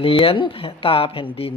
เหรียญตาแผ่นดิน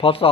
พศ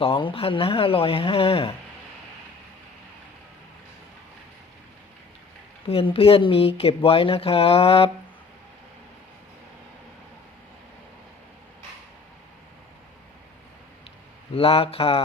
สองพันห้าร้อยห้าเพื่อนเพื่อนมีเก็บไว้นะครับ ราคา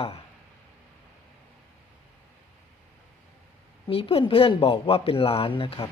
มีเพื่อนๆบอกว่าเป็นล้านนะครับ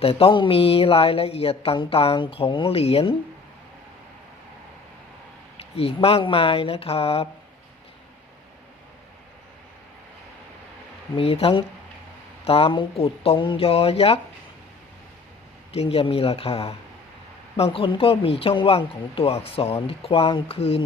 แต่ต้องมีรายละเอียดต่างๆของเหรียญอีกมากมายนะครับ มีทั้งตามงกุฎตรงยอยักษ์ จึงจะมีราคา บางคนก็มีช่องว่างของตัวอักษรที่กว้างขึ้น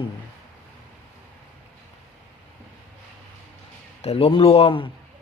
แต่รวม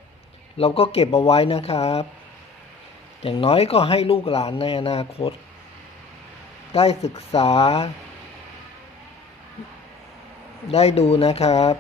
ๆเราก็เก็บเอาไว้นะครับ อย่างน้อยก็ให้ลูกหลานในอนาคต ได้ศึกษา ได้ดูนะครับ